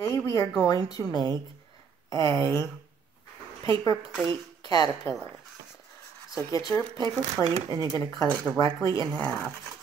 Today we are going to make a paper plate caterpillar. So get your paper plate and you're going to cut it directly in half.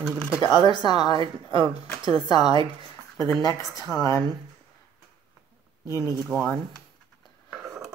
And you can put the other side of to the side for the next time you need one.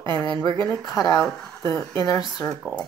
And then we're going to cut out the inner circle.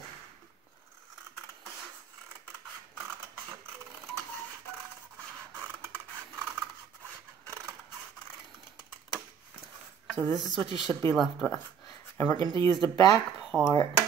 So this is what you should be left with. And we're going to use the back part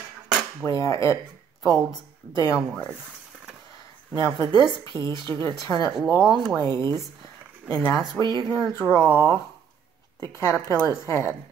where it folds downward. Now for this piece, you're going to turn it long ways, and that's where you're going to draw the caterpillar's head.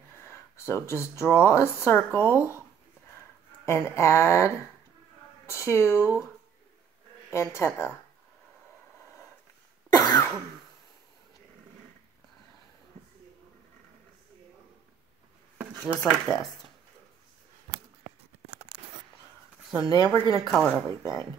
So just draw a circle and add two antenna. Just like this. So now we're going to color everything.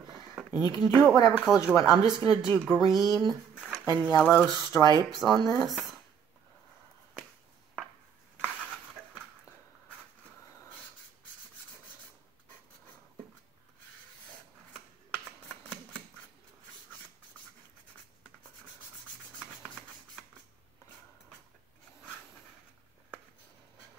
And you can do it whatever colors you want. I'm just going to do green and yellow stripes on this.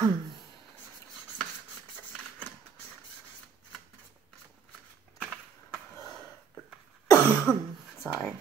Sorry.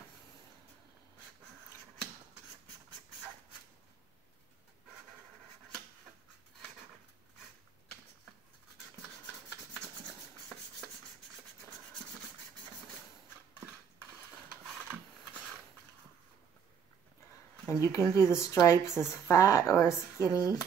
And you can do the stripes as fat or as skinny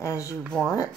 as you want.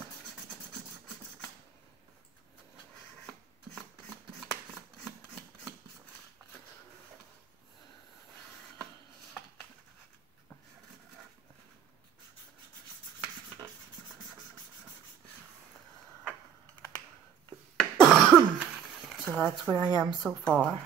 so that's where I am so far.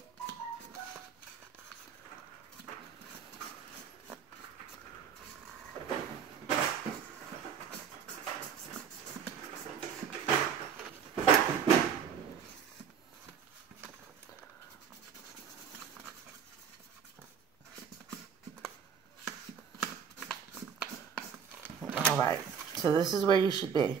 All right, so this is where you should be.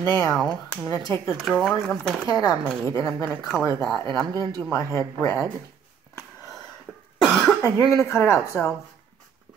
Now, I'm going to take the drawing of the head I made and I'm going to color that. And I'm going to do my head red. and you're going to cut it out, so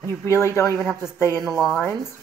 you really don't even have to stay in the lines.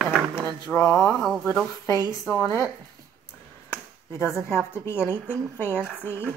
And I'm going to draw a little face on it. It doesn't have to be anything fancy.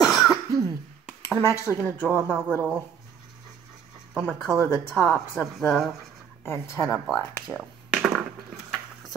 I'm actually going to draw my little, I'm going to color the tops of the antenna black too.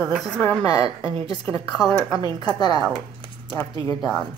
So this is where I'm at, and you're just going to color, I mean, cut that out after you're done.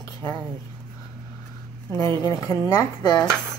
Okay. Now you're going to connect this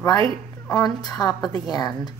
right on top of the end.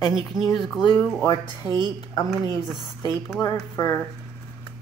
And you can use glue or tape. I'm going to use a stapler for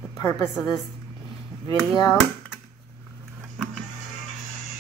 the purpose of this video.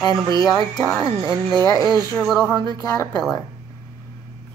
And we are done. And there is your little hungry caterpillar.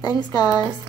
Thanks, guys.